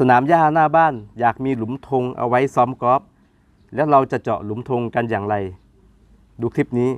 สนามหญ้าหน้าบ้านอยากมีหลุมธงเอาไว้ซ้อมกอล์ฟแล้วเราจะเจาะหลุมธงกันอย่างไร ดูคลิปนี้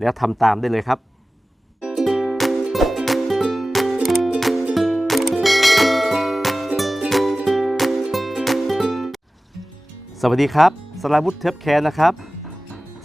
แล้วทำตามได้เลยครับสวัสดีครับสลาวุธเทปแคร์นะครับ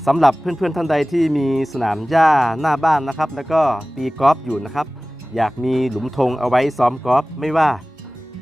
สำหรับเพื่อนๆท่านใดที่มีสนามหญ้าหน้าบ้านนะครับ แล้วก็ตีกอล์ฟอยู่นะครับ อยากมีหลุมธงเอาไว้ซ้อมกอล์ฟไม่ว่า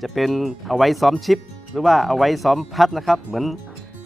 จะเป็นเอาไว้ซ้อมชิป หรือว่าเอาไว้ซ้อมพัดนะครับ เหมือน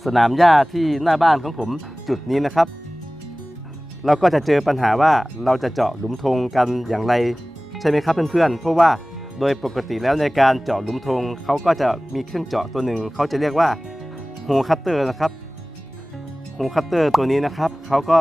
สนามหญ้าที่หน้าบ้านของผมจุดนี้นะครับ เราก็จะเจอปัญหาว่าเราจะเจาะหลุมธงกันอย่างไรใช่ไหมครับเพื่อนๆ เพราะว่าโดยปกติแล้วในการเจาะหลุมธงเขาก็จะมีเครื่องเจาะตัวหนึ่งเขาจะเรียกว่าโฮคัตเตอร์นะครับโฮคัตเตอร์ตัวนี้นะครับเขาก็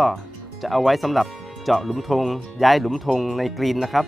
จะเอาไว้สำหรับเจาะหลุมธงย้ายหลุมธงในกรีนนะครับ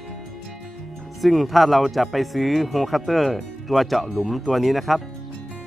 ซึ่งถ้าเราจะไปซื้อโฮคัตเตอร์ตัวเจาะหลุมตัวนี้นะครับ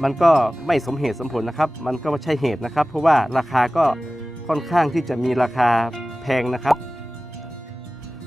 มันก็ไม่สมเหตุสมผลนะครับ มันก็ไม่ใช่เหตุนะครับ เพราะว่าราคาก็ค่อนข้างที่จะมีราคาแพงนะครับ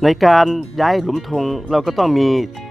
ในการย้ายหลุมธงเราก็ต้องมี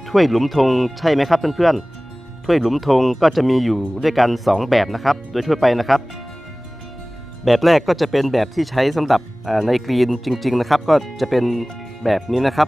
ถ้วยหลุมธงใช่ไหมครับเพื่อนๆถ้วยหลุมธงก็จะมีอยู่ด้วยกัน 2 แบบนะครับ โดยทั่วไปนะครับ แบบแรกก็จะเป็นแบบที่ใช้สำหรับในกรีนจริง ๆนะครับ ก็จะเป็นแบบนี้นะครับ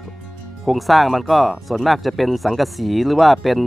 ครงสร้างมันก็ส่วนมากจะเป็นสังกะสีหรือว่าเป็น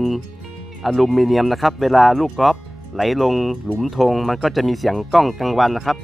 อลูมิเนียมนะครับ เวลาลูกกอล์ฟไหลลงหลุมธงมันก็จะมีเสียงก้องกลางวันนะครับ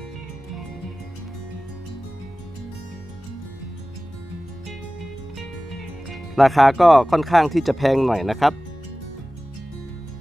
ราคาก็ค่อนข้างที่จะแพงหน่อยนะครับ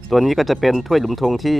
ตัวนี้ก็จะเป็นถ้วยหลุมธงที่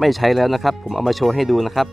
ไม่ใช้แล้วนะครับ ผมเอามาโชว์ให้ดูนะครับ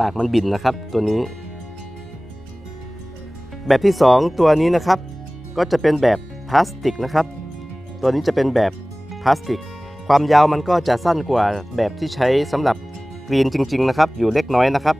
ปากมันบินนะครับตัวนี้ แบบที่ 2 ตัวนี้นะครับ ก็จะเป็นแบบพลาสติกนะครับ ตัวนี้จะเป็นแบบพลาสติก ความยาวมันก็จะสั้นกว่าแบบที่ใช้สำหรับกรีนจริง ๆ นะครับ อยู่เล็กน้อยนะครับ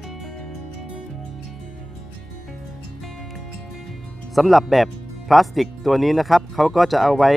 สำหรับแบบพลาสติกตัวนี้นะครับเขาก็จะเอาไว้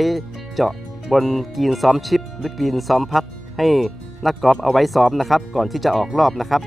เจาะบนกรีนซ้อมชิป หรือกรีนซ้อมพัด ให้นักกอล์ฟเอาไว้ซ้อมนะครับ ก่อนที่จะออกรอบนะครับ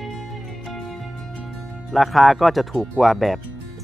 ราคาก็จะถูกกว่าแบบ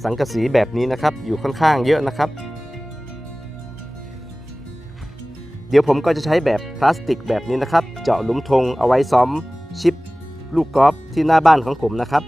สังกะสีแบบนี้นะครับ อยู่ค่อนข้างเยอะนะครับ ดี๋ยวผมก็จะใช้แบบพลาสติกแบบนี้นะครับ เจาะหลุมธงเอาไว้ซ้อมชิปลูกกอล์ฟที่หน้าบ้านของผมนะครับ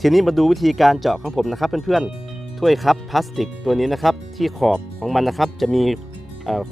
ทีนี้มาดูวิธีการเจาะของผมนะครับเพื่อนๆถ้วยครับพลาสติกตัวนี้นะครับ ที่ขอบของมันนะครับ จะมี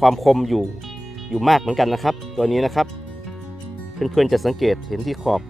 ความคมอยู่อยู่มากเหมือนกันนะครับ ตัวนี้นะครับ เพื่อนๆจะสังเกตเห็นที่ขอบ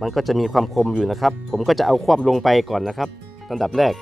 มันก็จะมีความคมอยู่นะครับ ผมก็จะเอาคว่ำลงไปก่อนนะครับอันดับแรก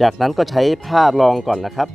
จากนั้นก็ใช้ผ้ารองก่อนนะครับ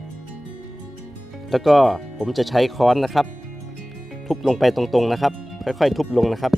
แล้วก็ผมจะใช้ค้อนนะครับ ทุบลงไปตรงๆนะครับ ค่อยๆ ทุบลงนะครับ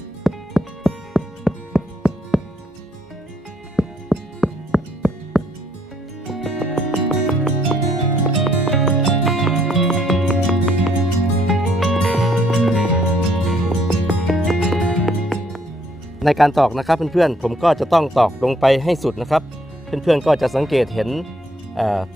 ในการตอกนะครับเพื่อนๆผมก็จะต้องตอกลงไปให้สุดนะครับ เพื่อนๆก็จะสังเกตเห็น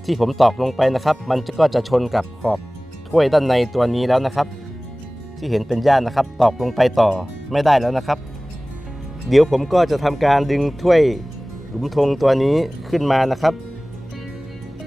ที่ผมตอกลงไปนะครับ มันก็จะชนกับขอบถ้วยด้านในตัวนี้แล้วนะครับ ที่เห็นเป็นย่านนะครับ ตอกลงไปต่อไม่ได้แล้วนะครับ เดี๋ยวผมก็จะทำการดึงถ้วยหลุมธงตัวนี้ขึ้นมานะครับ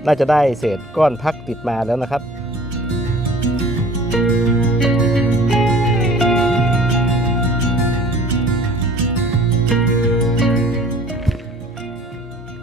น่าจะได้เศษก้อนพักติดมาแล้วนะครับ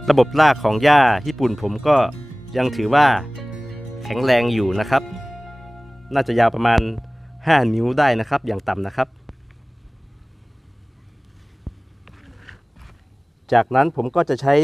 ระบบลากของหญ้าญี่ปุ่นผมก็ยังถือว่าแข็งแรงอยู่นะครับ น่าจะยาวประมาณ 5 นิ้วได้นะครับ อย่างต่ำนะครับ จากนั้นผมก็จะใช้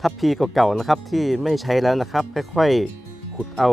ทัพพีเก่าๆนะครับ ที่ไม่ใช้แล้วนะครับ ค่อยๆขุดเอา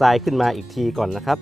ทรายขึ้นมาอีกทีก่อนนะครับ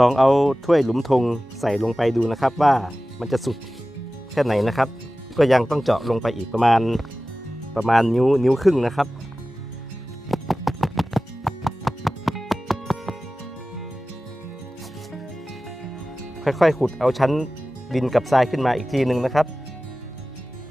ลองเอาถ้วยหลุมธงใส่ลงไปดูนะครับ ว่ามันจะสุดแค่ไหนนะครับ ก็ยังต้องเจาะลงไปอีกประมาณประมาณนิ้วนิ้วครึ่งนะครับค่อยๆ ขุดเอาชั้นดินกับทรายขึ้นมาอีกทีหนึ่งนะครับ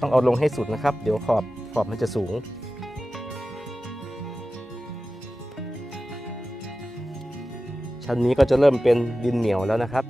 ต้องเอาลงให้สุดนะครับ เดี๋ยวขอบขอบมันจะสูง ชั้นนี้ก็จะเริ่มเป็นดินเหนียวแล้วนะครับ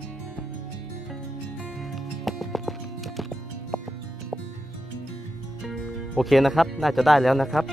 โอเคนะครับน่าจะได้แล้วนะครับ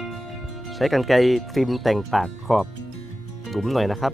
ใช้กรรไกรฟิล์มแต่งปากขอบหลุมหน่อยนะครับ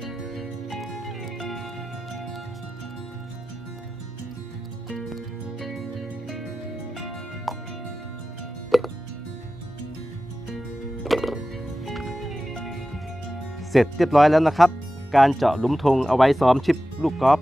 เสร็จเรียบร้อยแล้วนะครับ การเจาะหลุมธงเอาไว้ซ้อมชิปลูกกอล์ฟ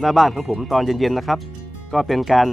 หน้าบ้านของผมตอนเย็นๆนะครับ ก็เป็นการ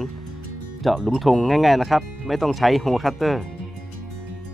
เจาะหลุมธงง่าย ๆนะครับ ไม่ต้องใช้โฮคัตเตอร์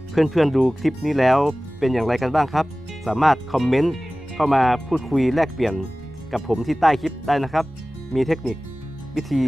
เพื่อนๆดูคลิปนี้แล้วเป็นอย่างไรกันบ้างครับ สามารถคอมเมนต์เข้ามาพูดคุยแลกเปลี่ยนกับผมที่ใต้คลิปได้นะครับ มีเทคนิควิธี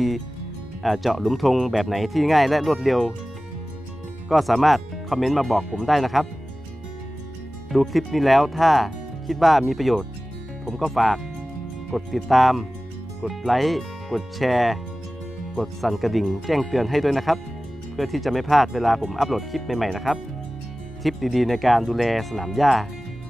เจาะหลุมธงแบบไหนที่ง่ายและรวดเร็ว ก็สามารถคอมเมนต์มาบอกผมได้นะครับ ดูคลิปนี้แล้วถ้าคิดว่ามีประโยชน์ ผมก็ฝากกดติดตาม กดไลค์ กดแชร์ กดสั่นกระดิ่ง แจ้งเตือนให้ด้วยนะครับ เพื่อที่จะไม่พลาดเวลาผมอัปโหลดคลิปใหม่ๆนะครับ ทิปดีๆ ในการดูแลสนามหญ้า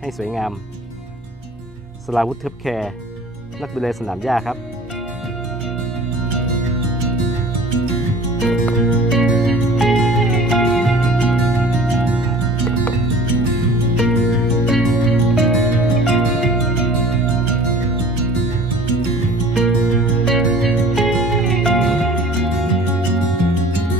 ให้สวยงามสลาวุธเทปแคร์นักดูแลสนามหญ้าครับ